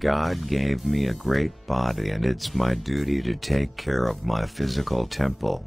God gave me a great body and it's my duty to take care of my physical temple.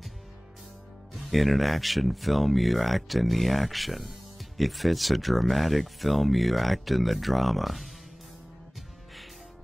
In an action film you act in the action. If it's a dramatic film you act in the drama.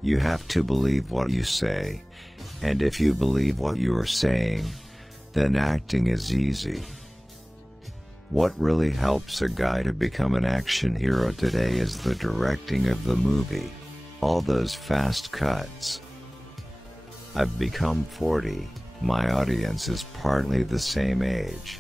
You have to believe what you say, and if you believe what you are saying, then acting is easy. What really helps a guy to become an action hero today is the directing of the movie. All those fast cuts. I've become 40, my audience is partly the same age.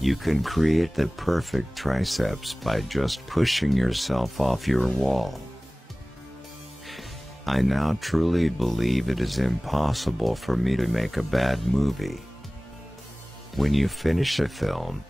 You can create the perfect triceps by just pushing yourself off your wall. I now truly believe it is impossible for me to make a bad movie. When you finish a film,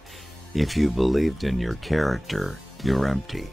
if you believed in your character, you're empty.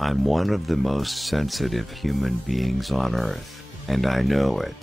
I'm one of the most sensitive human beings on earth, and I know it.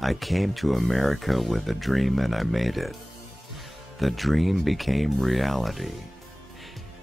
I came to America with a dream and I made it. The dream became reality.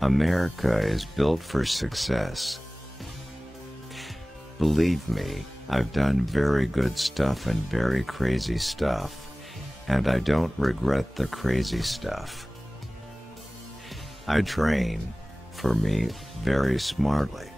America is built for success. Believe me, I've done very good stuff and very crazy stuff. And I don't regret the crazy stuff. I train, for me, very smartly.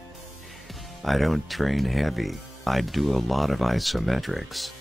I don't train heavy, I do a lot of isometrics.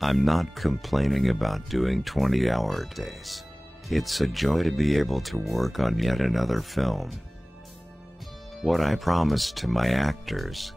I'm not complaining about doing 20 hour days. It's a joy to be able to work on yet another film. What I promise to my actors,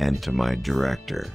and to my director,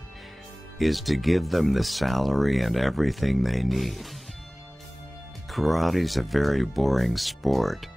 is to give them the salary and everything they need. Karate's a very boring sport,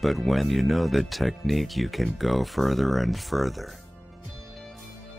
but when you know the technique you can go further and further.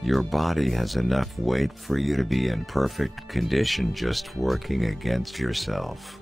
Your body has enough weight for you to be in perfect condition just working against yourself.